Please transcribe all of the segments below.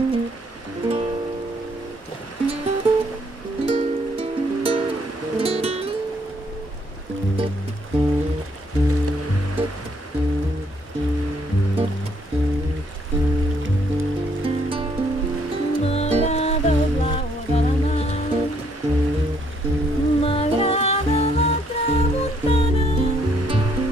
うん。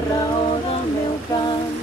raó del meu cant,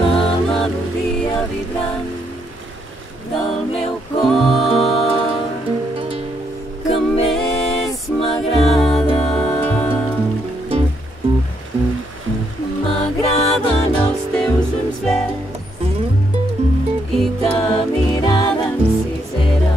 la melodia vibrant del meu cor que més m'agrada. M'agraden els teus uns vets i ta mirada encisera.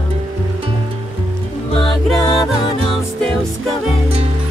M'agraden els teus cabells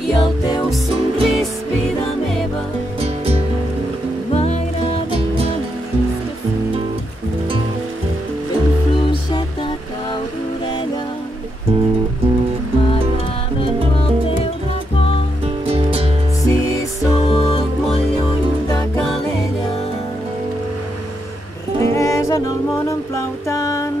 en el món em plau tant.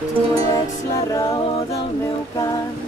Tu ets la raó del meu cant,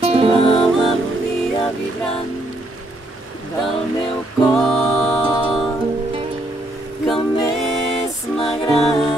la melodia vibrant del meu cor que més m'agrada.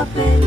teva pell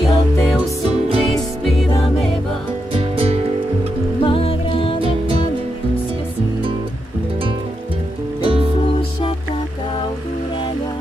i el teu somrís, vida meva. M'agraden tant que sí, ben fluixet a cau d'orella.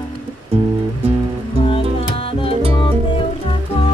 M'agrada el teu racó,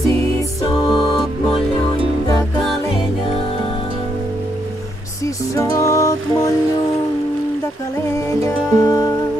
si sóc molt lluny de Calella. Si sóc molt lluny de Calella.